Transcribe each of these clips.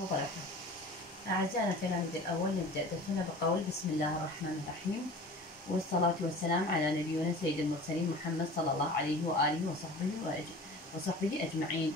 وبركاته. أعزائنا التلاميذ الأول نبدأ درسنا بقول بسم الله الرحمن الرحيم. والصلاة والسلام على نبينا سيد المرسلين محمد صلى الله عليه وآله وصحبه وصحبه أجمعين.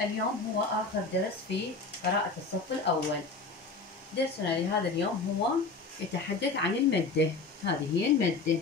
اليوم هو آخر درس في قراءة الصف الأول. درسنا لهذا اليوم هو يتحدث عن المدة هذه هي المدة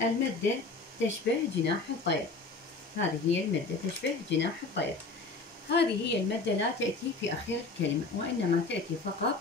المدة تشبه جناح الطير. هذه هي المدة تشبه جناح الطير. هذه هي المادة لا تأتي في أخير الكلمة وإنما تأتي فقط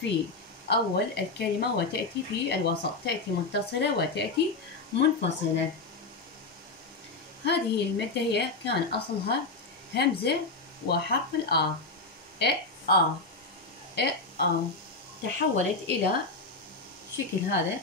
في أول الكلمة وتأتي في الوسط تأتي متصلة وتأتي منفصلة. هذه المادة هي كان أصلها همزة وحرف الآ إ آ. إ آ. تحولت إلى شكل هذا.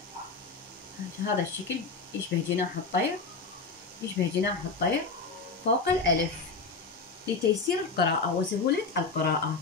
هذا الشكل يشبه جناح الطير يشبه جناح الطير فوق الألف. لتيسير القراءة وسهولة القراءة.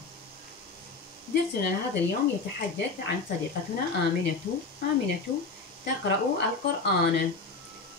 درسنا هذا اليوم يتحدث عن صديقتنا آمنة. آمنة تقرأ القرآن.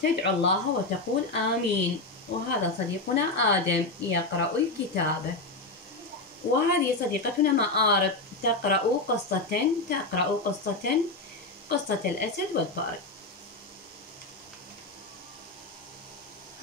تدعو الله وتقول آمين. وهذا صديقنا آدم يقرأ الكتاب. وهذه صديقتنا مآرب تقرأ قصة تقرأ قصة قصة الأسد والفأر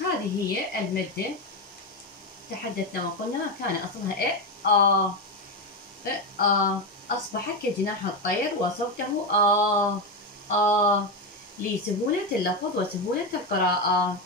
هذه هي المادة تحدثنا وقلنا كان أصلها إ آ. إ آ. أصبحت كجناح الطير وصوته آ. آ. لسهولة اللفظ وسهولة القراءة.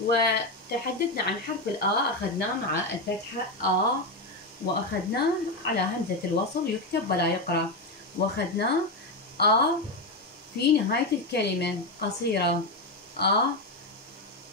وتحدثنا عن حرف الآ أخذناه مع الفتحة آ. وأخذناه على همزة الوصل يكتب ولا يقرأ. وأخذناه آ في نهاية الكلمة قصيرة. آ.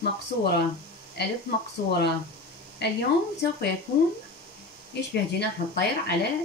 مقصورة. ألف مقصورة. اليوم سوف يكون يشبه جناح الطير على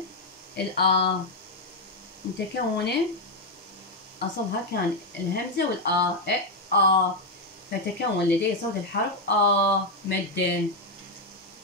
الآ متكونة أصلها كان الهمزة والآ إ. آ فتكون لدي صوت الحرف آ. مدا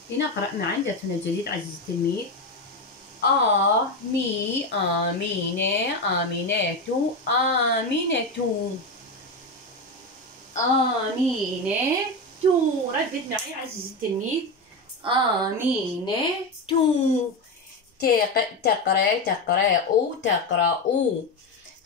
لنقرأ معا درسنا الجديد عزيزي التلميذ. آ مي آمينة آمنة آمنة آمينة تو ردد معي عزيزي التلميذ. آمينة تو. تق- تقرأ تقرأ تقرأ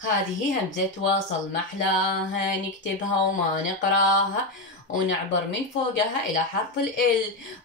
هذه همزة وصل محلاها. نكتبها وما نقراها. ونعبر من فوقها إلى حرف ال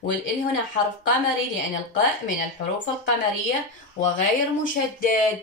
والإل هنا حرف قمري لأن القاء من الحروف القمرية وغير مشدد.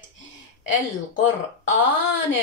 القرآن.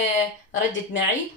ردد معي.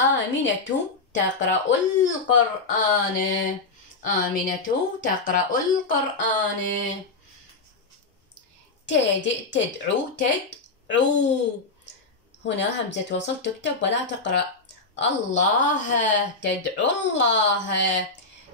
آمنة. تقرأ القرآن. آمنة تقرأ القرآن. تد تدعو تدعو. هنا همزة وصل تكتب ولا تقرأ. الله تدعو الله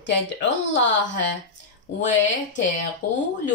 تدعو الله. وتقول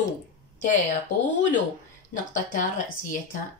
تقول نقطتان رأسيتان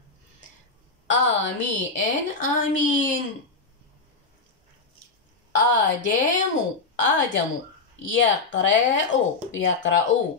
آمين آمين. آدم آدم. يقرأ يقرأ.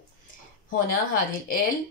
هنا هذه ال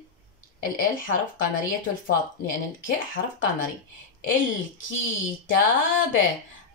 ال حرف قمرية الفض لأن الك حرف قمري. الكتاب.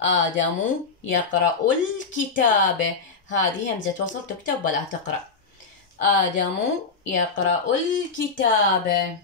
آدم يقرأ الكتاب. هذه همزة وصل تكتب ولا تقرأ. آدم يقرأ الكتاب.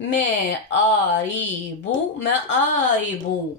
مآرب مآرب.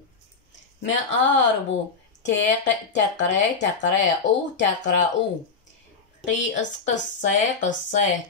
مآرب. تقرأ تقرأ تقرأ. قيس قصة قصة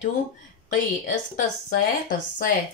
قيس قصة قصة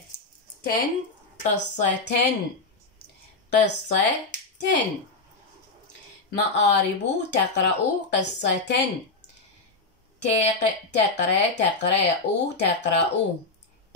تن قصة قصة مآرب تقرأ قصة تق تقرأ تقرأ تقرأ.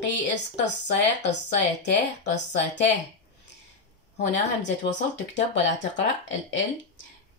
قيس قصة قصته قصته هنا همزة وصل تكتب ولا تقرأ. ال.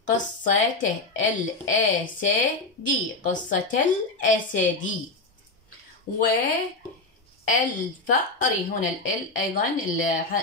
قصته الأسدي قصة الأسدي والفأر هنا ال أيضا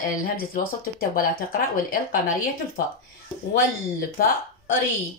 الهمزة الوسط تكتب ولا تقرأ والإل قمرية الفأر والفأر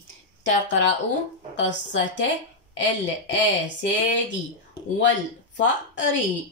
تقرأ قصة الأسد والفأر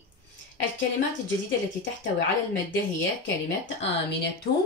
الكلمات الجديدة التي تحتوي على المادة هي كلمة آمنة.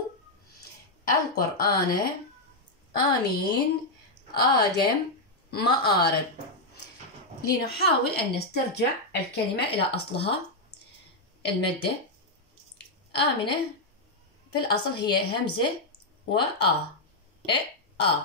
القرآن آمين. آدم مآرب. لنحاول أن نسترجع الكلمة إلى أصلها. المادة آمنة. في الأصل هي همزة وآ إ. آ.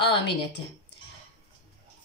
آمنة.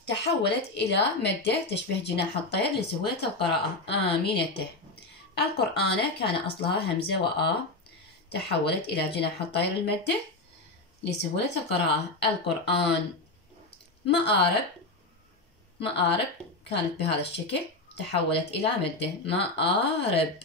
تحولت إلى مادة تشبه جناح الطير لسهولة القراءة. آمنة. القرآن كان أصلها همزة وآ تحولت إلى جناح الطير المادة. لسهولة القراءة. القرآن. مآرب. مآرب كانت بهذا الشكل. تحولت إلى مدة مآرب.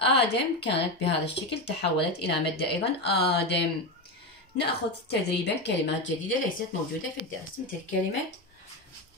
آدم كانت بهذا الشكل. تحولت إلى مدة أيضا. آدم. نأخذ تدريبا كلمات جديدة ليست موجودة في الدرس. مثل كلمة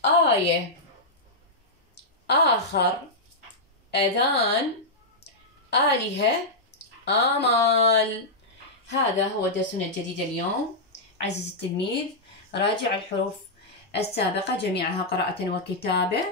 آية. آخر. أذان. آلهة. آمال. هذا هو درسنا الجديد اليوم. عزيزي التلميذ راجع الحروف السابقة جميعها قراءة وكتابة.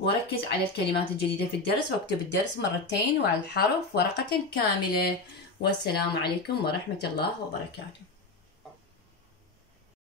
وركز على الكلمات الجديدة في الدرس واكتب الدرس مرتين وعلى الحرف ورقة كاملة. والسلام عليكم ورحمة الله وبركاته.